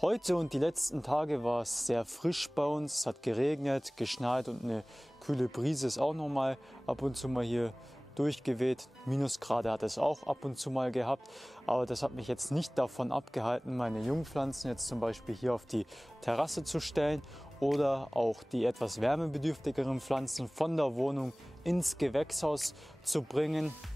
Heute und die letzten Tage war es sehr frisch bei uns. Es hat geregnet, geschneit und eine kühle Brise ist auch noch mal ab und zu mal hier durchgeweht. Minusgrade hat es auch ab und zu mal gehabt. Aber das hat mich jetzt nicht davon abgehalten, meine Jungpflanzen jetzt zum Beispiel hier auf die Terrasse zu stellen oder auch die etwas wärmebedürftigeren Pflanzen von der Wohnung ins Gewächshaus zu bringen.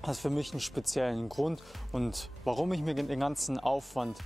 Das ist für mich einen speziellen Grund und warum ich mir den ganzen Aufwand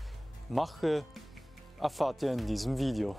mache, erfahrt ihr in diesem Video.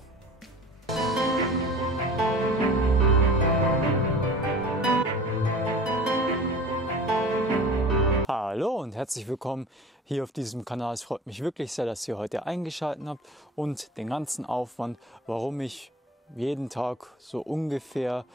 Hallo und herzlich willkommen hier auf diesem Kanal. Es freut mich wirklich sehr, dass ihr heute eingeschaltet habt und den ganzen Aufwand, warum ich jeden Tag so ungefähr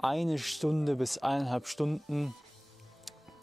eine Stunde bis eineinhalb Stunden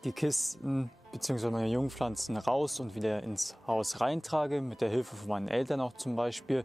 die Kisten bzw. meine Jungpflanzen raus und wieder ins Haus reintrage, mit der Hilfe von meinen Eltern auch zum Beispiel,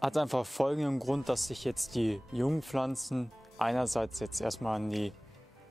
hat einfach folgenden Grund, dass sich jetzt die Jungpflanzen einerseits jetzt erstmal an die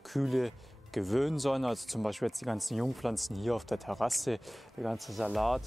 Kühle gewöhnen sollen, also zum Beispiel jetzt die ganzen Jungpflanzen hier auf der Terrasse, der ganze Salat,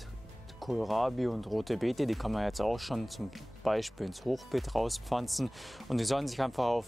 Kohlrabi und rote Beete, die kann man jetzt auch schon zum Beispiel ins Hochbeet rauspflanzen und die sollen sich einfach auf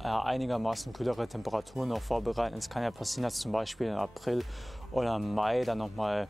einigermaßen kühlere Temperaturen noch vorbereiten. Es kann ja passieren, dass zum Beispiel im April oder im Mai dann nochmal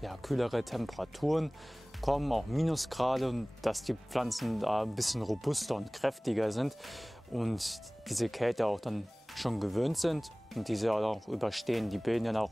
ja, kühlere Temperaturen kommen, auch Minusgrade und dass die Pflanzen da ein bisschen robuster und kräftiger sind und diese Kälte auch dann schon gewöhnt sind und diese auch überstehen. Die bilden dann auch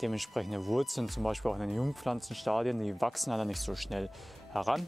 dementsprechende Wurzeln, zum Beispiel auch in den Jungpflanzenstadien, die wachsen dann nicht so schnell heran,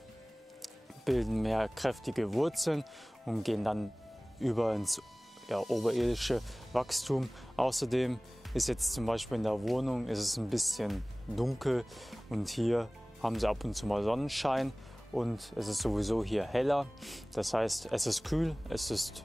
bilden mehr kräftige Wurzeln und gehen dann über ins ja, oberirdische Wachstum. Außerdem ist jetzt zum Beispiel in der Wohnung ist es ein bisschen dunkel und hier haben sie ab und zu mal Sonnenschein und es ist sowieso hier heller. Das heißt, es ist kühl, es ist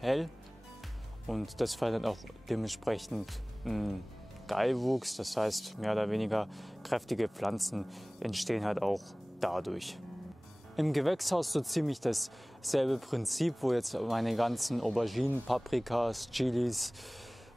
hell und das fördert auch dementsprechend einen Geilwuchs. Das heißt, mehr oder weniger kräftige Pflanzen entstehen halt auch dadurch. Im Gewächshaus so ziemlich dasselbe Prinzip, wo jetzt meine ganzen Auberginen, Paprikas, Chilis,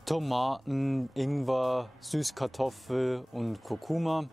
Tomaten, Ingwer, Süßkartoffel und Kurkuma.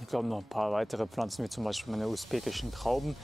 Ich glaube noch ein paar weitere Pflanzen, wie zum Beispiel meine usbekischen Trauben.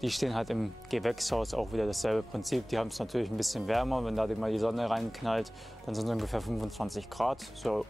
Die stehen halt im Gewächshaus auch wieder dasselbe Prinzip. Die haben es natürlich ein bisschen wärmer. Wenn da mal die Sonne reinknallt, dann sind es ungefähr 25 Grad. So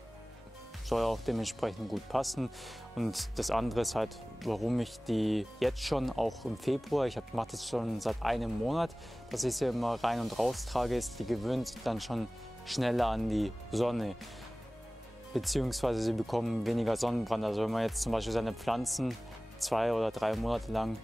soll auch dementsprechend gut passen. Und das andere ist halt, warum ich die jetzt schon auch im Februar, ich mache das schon seit einem Monat, dass ich sie immer rein und raus trage, ist, die gewöhnt sich dann schon schneller an die Sonne. Beziehungsweise sie bekommen weniger Sonnenbrand. Also wenn man jetzt zum Beispiel seine Pflanzen zwei oder drei Monate lang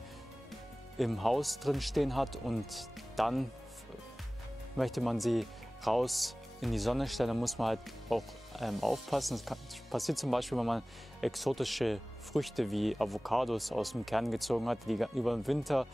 im Haus drin stehen hat und dann möchte man sie raus in die Sonne stellen, dann muss man halt auch ähm, aufpassen. Es passiert zum Beispiel, wenn man exotische Früchte wie Avocados aus dem Kern gezogen hat, die über den Winter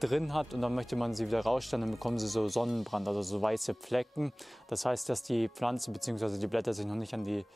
drin hat und dann möchte man sie wieder rausstellen, dann bekommen sie so Sonnenbrand, also so weiße Flecken. Das heißt, dass die Pflanze bzw. die Blätter sich noch nicht an die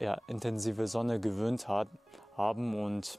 ja, intensive Sonne gewöhnt hat, haben und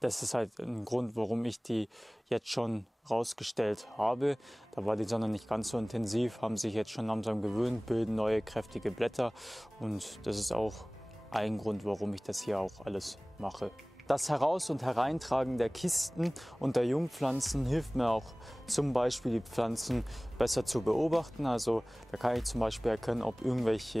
das ist halt ein Grund, warum ich die jetzt schon rausgestellt habe. Da war die Sonne nicht ganz so intensiv, haben sich jetzt schon langsam gewöhnt, bilden neue kräftige Blätter und das ist auch ein Grund, warum ich das hier auch alles mache. Das Heraus- und Hereintragen der Kisten und der Jungpflanzen hilft mir auch zum Beispiel die Pflanzen besser zu beobachten. Also da kann ich zum Beispiel erkennen, ob irgendwelche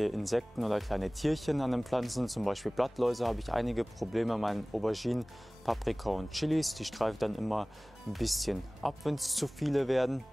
Insekten oder kleine Tierchen an den Pflanzen, zum Beispiel Blattläuse, habe ich einige Probleme an meinen Auberginen, Paprika und Chilis. Die streife dann immer ein bisschen ab, wenn es zu viele werden.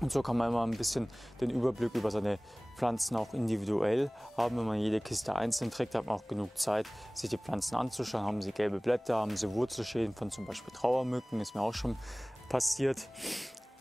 Und so kann man immer ein bisschen den Überblick über seine Pflanzen auch individuell haben. Wenn man jede Kiste einzeln trägt, hat man auch genug Zeit, sich die Pflanzen anzuschauen. Haben sie gelbe Blätter, haben sie Wurzelschäden von zum Beispiel Trauermücken, ist mir auch schon passiert.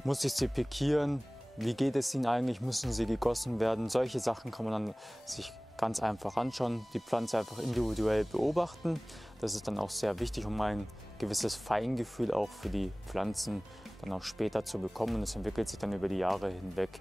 Muss ich sie pikieren? Wie geht es ihnen eigentlich? Müssen sie gegossen werden? Solche Sachen kann man dann sich ganz einfach anschauen, die Pflanze einfach individuell beobachten. Das ist dann auch sehr wichtig, um ein gewisses Feingefühl auch für die Pflanzen dann auch später zu bekommen. Und es entwickelt sich dann über die Jahre hinweg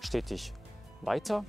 stetig weiter.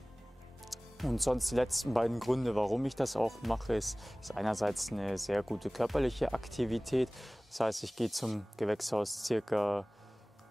Und sonst die letzten beiden Gründe, warum ich das auch mache, ist, ist einerseits eine sehr gute körperliche Aktivität. Das heißt, ich gehe zum Gewächshaus circa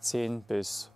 10 bis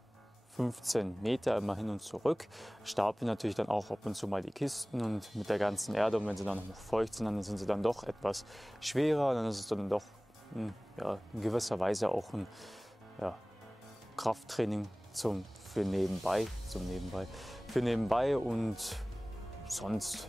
15 Meter immer hin und zurück. Stapeln natürlich dann auch ab und zu mal die Kisten und mit der ganzen Erde und wenn sie dann noch feucht sind, dann sind sie dann doch etwas schwerer. Dann ist es dann doch hm, ja, in gewisser Weise auch ein ja, Krafttraining zum, für nebenbei, zum nebenbei, für nebenbei und sonst,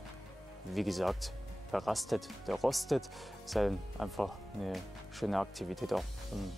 wie gesagt, wer rastet, der rostet. Ist halt einfach eine schöne Aktivität auch, um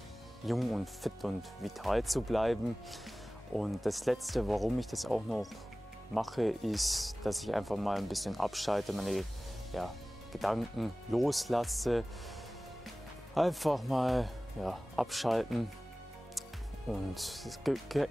jung und fit und vital zu bleiben. Und das Letzte, warum ich das auch noch mache, ist, dass ich einfach mal ein bisschen abschalte, meine ja, Gedanken loslasse. Einfach mal ja, abschalten. Und es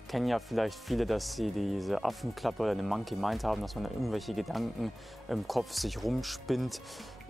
kennen ja vielleicht viele, dass sie diese Affenklappe oder eine Monkey Mind haben, dass man da irgendwelche Gedanken im Kopf sich rumspinnt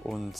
und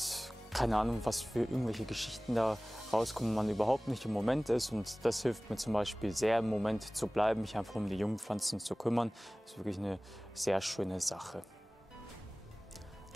keine Ahnung, was für irgendwelche Geschichten da rauskommen, man überhaupt nicht im Moment ist. Und das hilft mir zum Beispiel sehr im Moment zu bleiben, mich einfach um die jungen Pflanzen zu kümmern. Das ist wirklich eine sehr schöne Sache.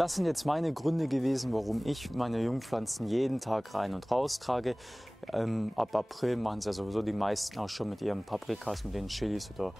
Das sind jetzt meine Gründe gewesen, warum ich meine Jungpflanzen jeden Tag rein und raus trage. Ähm, ab April machen es ja sowieso die meisten auch schon mit ihren Paprikas, mit den Chilis oder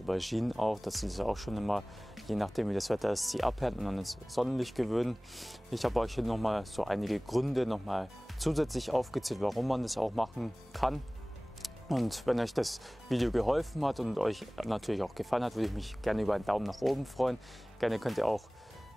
Auberginen auch, dass sie das auch schon immer, je nachdem wie das Wetter ist, sie abhärten und dann ins Sonnenlicht gewöhnen. Ich habe euch hier nochmal so einige Gründe nochmal zusätzlich aufgezählt, warum man das auch machen kann. Und wenn euch das Video geholfen hat und euch natürlich auch gefallen hat, würde ich mich gerne über einen Daumen nach oben freuen. Gerne könnt ihr auch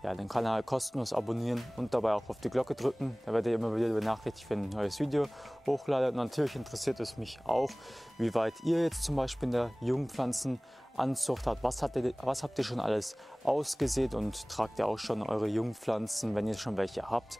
ja, den Kanal kostenlos abonnieren und dabei auch auf die Glocke drücken. Da werdet ihr immer wieder benachrichtigt, wenn ein neues Video hochladet. Und natürlich interessiert es mich auch, wie weit ihr jetzt zum Beispiel in der Jungpflanzenanzucht habt. Was habt, ihr, was habt ihr schon alles ausgesät und tragt ihr auch schon eure Jungpflanzen, wenn ihr schon welche habt,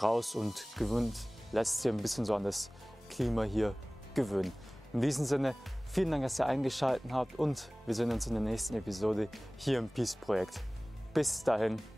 raus und gewöhnt, lässt ihr ein bisschen so an das Klima hier gewöhnen. In diesem Sinne, vielen Dank, dass ihr eingeschaltet habt und wir sehen uns in der nächsten Episode hier im Peace Projekt. Bis dahin.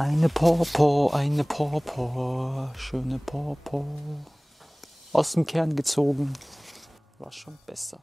Eine Pawpaw, eine Pawpaw, schöne Pawpaw. Aus dem Kern gezogen. War schon besser.